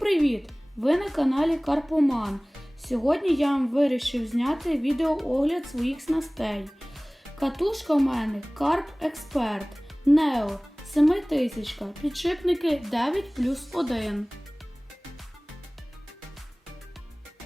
привіт! Ви на каналі Карпоман. Сьогодні я вам вирішив зняти відеоогляд своїх снастей. Катушка в мене Карп Експерт Нео 7000, підшипники 9 плюс 1.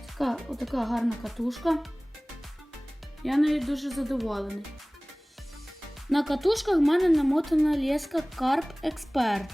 Така, отака гарна катушка. Я нею дуже задоволений. На катушках в мене намотана леска Карп Експерт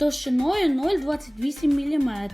товщиною 0,28 мм.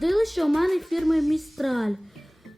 Дилище у мене фірми Містраль.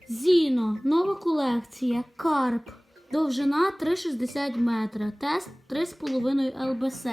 Зіно, нова колекція, Карп. Довжина 3,60 метра, тест 3,5 ЛБС.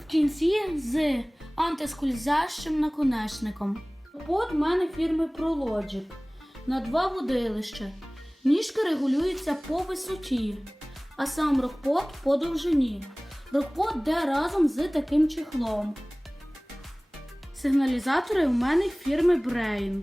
В кінці з антискользящим наконечником. Под мене фірми ProLogic на два водилища. Ніжка регулюється по висоті, а сам рокпот по довжині. Рокпот йде разом з таким чехлом. Сигналізатори у мене фірми Brain.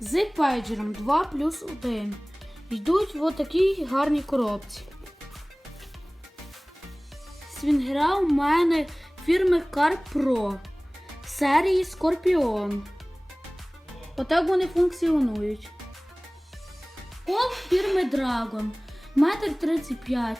З пейджером 2 плюс 1. Йдуть в отакій гарній коробці. Свінгера у мене фірми Car Pro серії Scorpion. Отак вони функціонують. Пол фірми Dragon. Метр 35.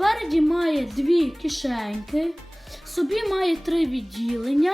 Спереді має дві кишеньки. Собі має три відділення.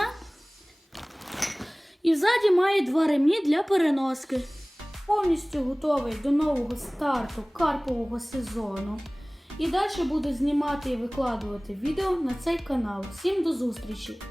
І ззаді має два ремні для переноски. Повністю готовий до нового старту карпового сезону. І далі буду знімати і викладувати відео на цей канал. Всім до зустрічі!